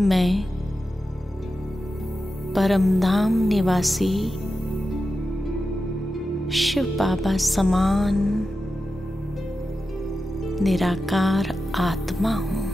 मैं परमधाम निवासी शिव बाबा समान निराकार आत्मा हूँ।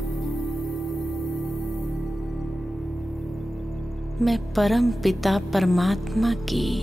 मैं परम पिता परमात्मा की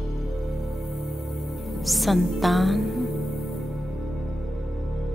संतान,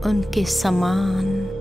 उनके समान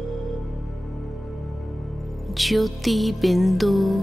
ज्योति बिंदु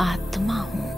आत्मा हूँ।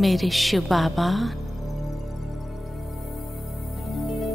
मेरे शिव बाबा,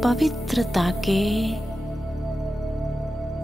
पवित्रता के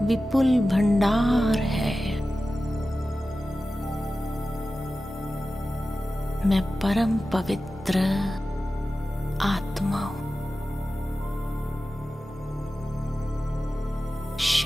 विपुल भंडार है। मैं परम पवित्र आत्मा हूँ।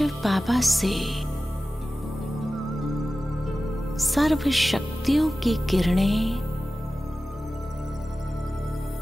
शिव बाबा से सर्व शक्तियों की किरणें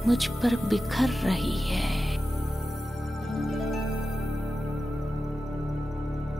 मुझ पर बिखर रही है।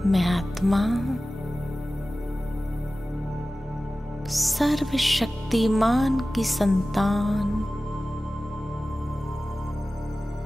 मैं आत्मा सर्वशक्तिमान की संतान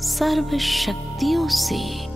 सर्व शक्तियों से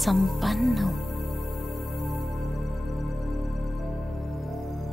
संपन्न हूँ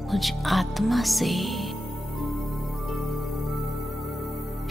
मुझ आत्मा से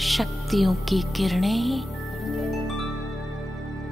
शक्तियों की किरणें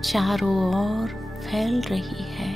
चारों ओर फैल रही है।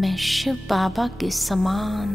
मैं शिव बाबा के समान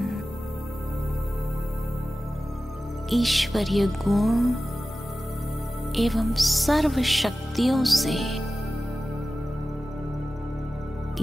ईश्वरीय गुण एवं सर्व शक्तियों से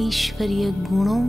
ईश्वरीय गुणों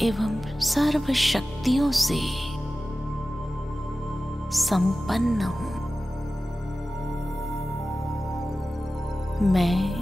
एवं सर्व शक्तियों से संपन्न हूँ। मैं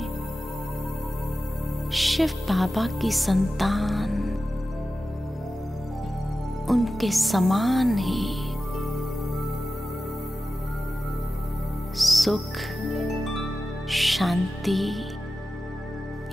शिव बाबा की संतान, उनके समान ही सुख शांति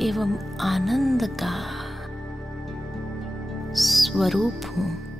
एवं आनंद का स्वरूप हूँ।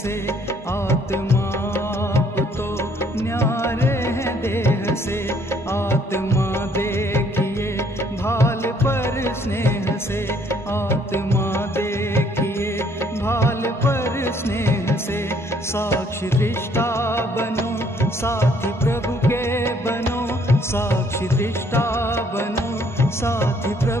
प्रभु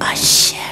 阿羡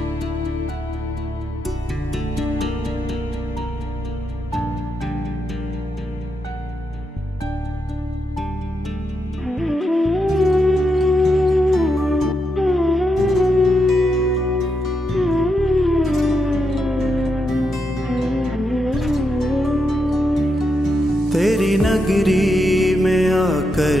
नगरी में आकर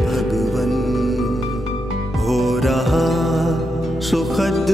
भगवन हो रहा सुखद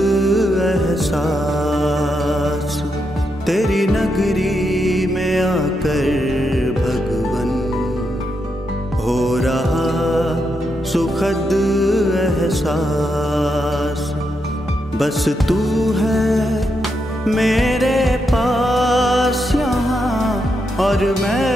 एहसास। तेरी नगरी में आकर भगवन हो रहा सुखद एहसास। बस तू है मेरे पास यहाँ और मैं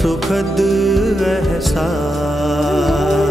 सुखद एहसास।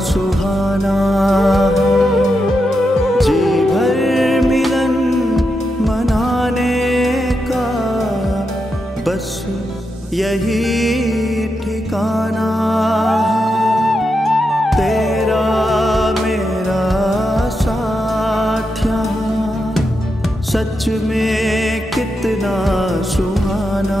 सच में कितना सुहाना।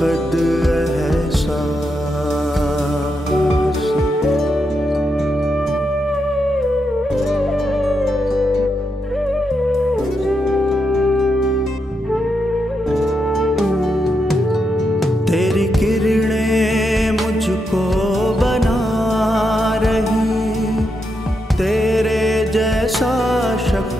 kadar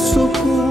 你过。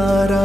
प्यारा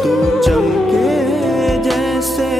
तू चमके जैसे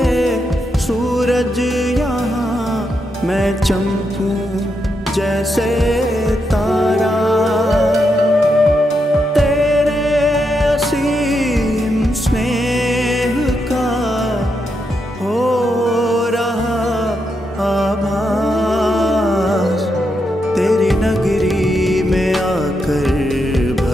सूरज यहाँ मैं चमकूं जैसे